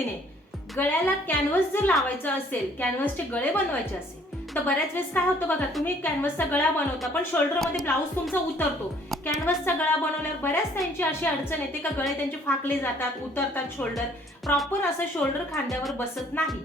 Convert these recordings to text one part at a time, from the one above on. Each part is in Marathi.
पद्धतीने गळ्याला कॅनव्हस जर लावायचं असेल कॅनव्हसचे गळे बनवायचे असेल तर बऱ्याच वेळेस काय होतं बघा तुम्ही कॅनव्हसचा गळा बनवता पण शोल्डरमध्ये ब्लाऊज तुमचा उतरतो. कॅनव्हसचा गळा बनवल्यावर बऱ्याच त्यांची अशी अडचण येते का गळे त्यांचे फाकले जातात उतरतात शोल्डर प्रॉपर असं शोल्डर खांद्यावर बसत नाही.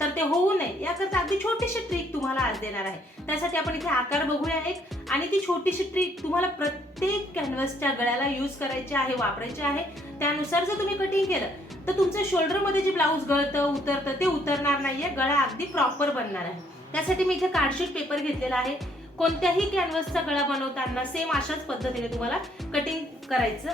तर ते होऊ नये. याकरता अगदी छोटीशी ट्रिक तुम्हाला आज देणार आहे. त्यासाठी आपण इथे आकार बघूया एक. आणि ती छोटीशी ट्रिक तुम्हाला प्रत्येक कॅनव्हसच्या गळ्याला यूज करायची आहे वापरायची आहे. त्यानुसार जर तुम्ही कटिंग केलं तर तुमचं शोल्डरमध्ये जे ब्लाऊज गळतं उतरतं ते उतरणार नाहीये. गळा अगदी प्रॉपर बनणार आहे. त्यासाठी मी इथे कार्डशीट पेपर घेतलेला आहे. कोणत्याही कॅनव्हसचा गळा बनवताना सेम अशाच पद्धतीने तुम्हाला कटिंग करायचं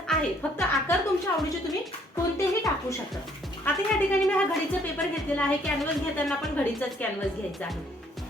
आहे. फक्त आकार तुमच्या आवडीचे तुम्ही कोणतेही टाकू शकता. आता या ठिकाणी मी हा घडीचा पेपर घेतलेला आहे. कॅनव्हस घेताना पण घडीचाच कॅनव्हस घ्यायचा आहे.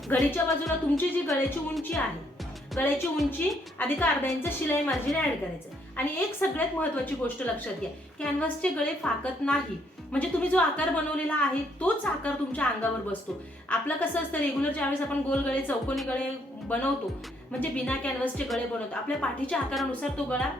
घडीच्या बाजूला तुमची जी गळ्याची उंची आहे गळ्याची उंची अधिक अर्धा इंच शिलाई मार्जिन ऍड करायचं. आणि एक सगळ्यात महत्वाची गोष्ट लक्षात घ्या कॅनव्हसचे गळे फाकत नाही. म्हणजे तुम्ही जो आकार बनवलेला आहे तोच आकार तुमच्या अंगावर बसतो. आपलं कसं असतं रेग्युलर ज्यावेळेस आपण गोल गळे चौकोनी गळे बनवतो म्हणजे बिना कॅनव्हसचे गळे बनवतो आपल्या पाठीच्या आकारानुसार तो गळा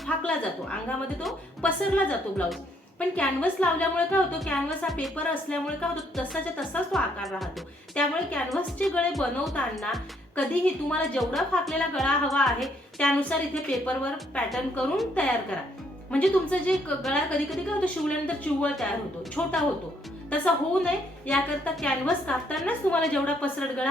फाकला जातो. अंगामध्ये तो पसरला जातो ब्लाऊज पण कॅनव्हस लावल्यामुळे काय होतो कॅनव्हस हा पेपर असल्यामुळे काय होतो तसाच्या तसाच तो आकार राहतो. त्यामुळे कॅनव्हसचे गळे बनवताना कधीही तुम्हाला जेवढा फाकलेला गळा हवा आहे त्यानुसार इथे पेपरवर पॅटर्न करून तयार करा. म्हणजे तुमचं जे गळा कधी कधी काय होतं शिवल्यानंतर चिवळ तयार होतो छोटा होतो. तसा होऊ नये याकरता कॅनव्हस कापतानाच तुम्हाला जेवढा पसरट गळा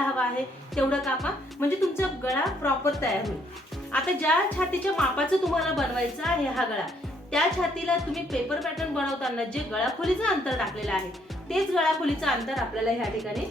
हवा आहे तेवढं कापा. म्हणजे तुमचा गळा प्रॉपर तयार होईल. आता ज्या छातीच्या मापाचं तुम्हाला बनवायचं आहे हा गळा त्या छातीला तुम्ही पेपर पॅटर्न बनवताना जे गळाखोलीचं अंतर टाकलेलं आहे तेच गळाखोलीचं अंतर आपल्याला ह्या ठिकाणी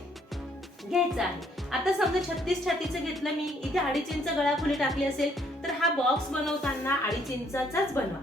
घ्यायचं आहे. आता समजा छत्तीस छातीचं घेतलं मी इथे अडीच इंच गळाखोली टाकली असेल तर हा बॉक्स बनवताना अडीच इंचाचाच बनवा.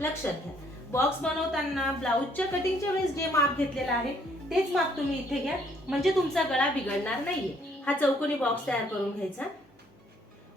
लक्षात घ्या. बॉक्स बनवताना ब्लाऊजच्या कटिंगच्या वेळेस जे माप घेतलेलं आहे तेच माप तुम्ही इथे घ्या. म्हणजे तुमचा गळा बिघडणार नाहीये. हा चौकोनी बॉक्स तयार करून घ्यायचा.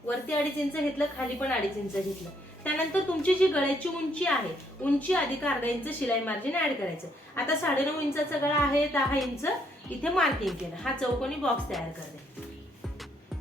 वरती अडीच इंच घेतलं खाली पण अडीच इंच घेतलं. त्यानंतर तुमची जी गळ्याची उंची आहे उंची अधिक अर्धा इंच शिलाई मार्जिन ऍड करायचं. आता साडेनऊ इंचाचा गळा आहे दहा इंच इथे मार्किंग केलं. हा चौकोनी बॉक्स तयार करते.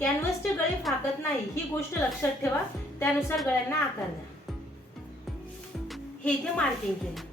कॅनव्हसचे गळे फाकत नाही ही गोष्ट लक्षात ठेवा. त्यानुसार गळ्यांना आकार द्या. हे इथे मार्किंग केलं.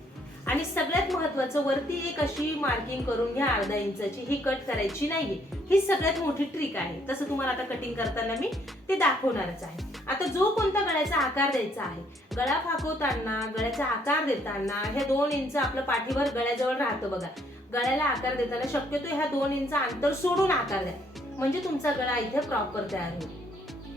आणि सगळ्यात महत्वाचं वरती एक अशी मार्किंग करून घ्या अर्धा इंचाची ही कट करायची नाहीये. ही सगळ्यात मोठी ट्रिक आहे. तसं तुम्हाला आता कटिंग करताना मी ते दाखवणारच आहे. आता जो कोणता गळ्याचा आकार द्यायचा आहे गळा फाकवताना गळ्याचा आकार देताना हे दोन इंच आपलं पाठीवर गळ्याजवळ राहतं बघा. गळ्याला आकार देताना शक्यतो ह्या दोन इंच अंतर सोडून आकार द्या. म्हणजे तुमचा गळा इथे प्रॉपर तयार होईल.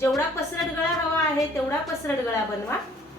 जेवढा पसरट गळा हवा आहे तेवढा पसरट गळा बनवा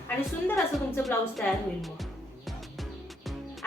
आणि सुंदर असं तुमचं ब्लाऊज तयार होईल मग.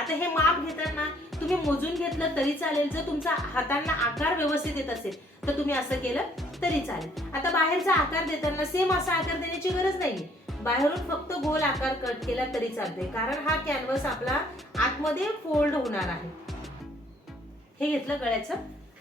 आता हे माप घेताना तुम्ही मोजून घेतलं तरी चालेल. जर तुमचा हातांना आकार व्यवस्थित येत असेल तर तुम्ही असं केलं तरी चालेल. आता बाहेरचा आकार देताना सेम असा आकार देण्याची गरज नाहीये. बाहेरून फक्त गोल आकार कट केला तरी चालते कारण हा कॅनव्हस आपला आतमध्ये फोल्ड होणार आहे. हे घेतलं गळ्याचं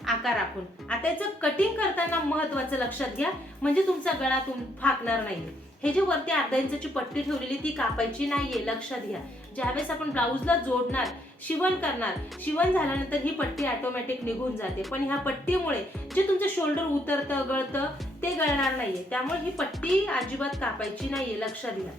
आकार आपण. आता याचं कटिंग करताना महत्वाचं लक्षात घ्या. म्हणजे तुमचा गळा तुम फाकणार नाहीये. हे जे वरती अर्धा इंचाची पट्टी ठेवलेली ती कापायची नाहीये. लक्षात घ्या. ज्यावेळेस आपण ब्लाऊजला जोडणार शिवण करणार शिवण झाल्यानंतर ही पट्टी ऑटोमॅटिक निघून जाते. पण ह्या पट्टीमुळे जे तुमचं शोल्डर उतरतं गळतं ते गळणार नाहीये. त्यामुळे ही पट्टी अजिबात कापायची नाहीये लक्षात घ्या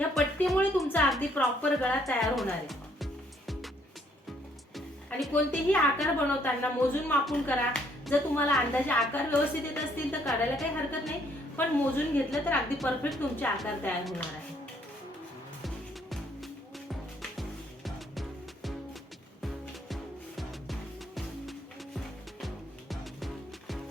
या पट्टीमुळे तुमचा अगदी प्रॉपर गळा तयार होणार आहे. आणि कोणतेही आकार बनवताना मोजून मापून करा. जर तुम्हाला अंदाजे आकार व्यवस्थित येत असतील तर काढायला काही हरकत नाही. पण मोजून घेतलं तर अगदी परफेक्ट तुमचे आकार तयार होणार आहे.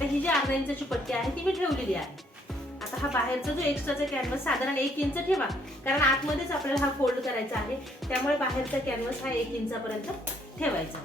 आता ही जी अर्धा इंचाची पट्टी आहे ती मी ठेवलेली आहे. आता हा बाहेरचा जो एक्स्ट्राचा कॅनव्हस साधारण एक इंच ठेवा. कारण आतमध्येच आपल्याला हा फोल्ड करायचा आहे. त्यामुळे बाहेरचा कॅनव्हस हा एक इंचापर्यंत ठेवायचा.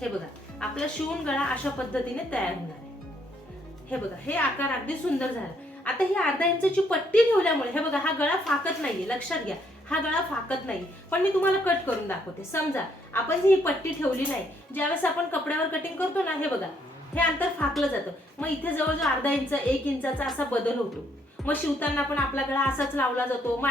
हे बघा आपला शिवून गळा अशा पद्धतीने तयार होणार आहे. हे बघा हे आकार अगदी सुंदर झाला. आता ही अर्धा इंचाची पट्टी ठेवल्यामुळे हे बघा हा गळा फाकत नाहीये लक्षात घ्या. हा गळा फाकत नाही. पण मी तुम्हाला कट करून दाखवते. समजा आपण ही पट्टी ठेवली नाही. ज्यावेळेस आपण कपड्यावर कटिंग करतो ना हे बघा हे अंतर फाकलं जातं. मग इथे जवळजवळ अर्धा इंच एक इंचाचा असा बदल होतो. मग शिवताना पण आपला गळा असाच लावला जातो. मग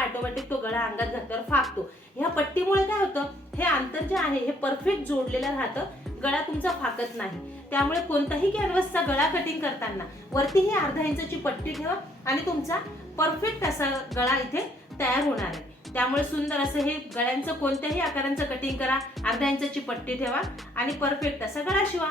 ऑटोमॅटिक तो गळा अंगात घातल्यावर फाकतो. ह्या पट्टीमुळे काय होतं? हे अंतर जे आहे हे परफेक्ट जोडलेलं राहतं. गळा तुमचा फाकत नाही. त्यामुळे कोणताही कॅनव्हसचा गळा कटिंग करताना वरती ही अर्धा इंचाची पट्टी ठेवा आणि तुमचा परफेक्ट असा गळा इथे तयार होणार आहे. त्यामुळे सुंदर असं हे गळ्यांचं कोणत्याही आकारांचं कटिंग करा. अर्ध्या इंचाची पट्टी ठेवा आणि परफेक्ट असा गळा शिवा.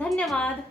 धन्यवाद.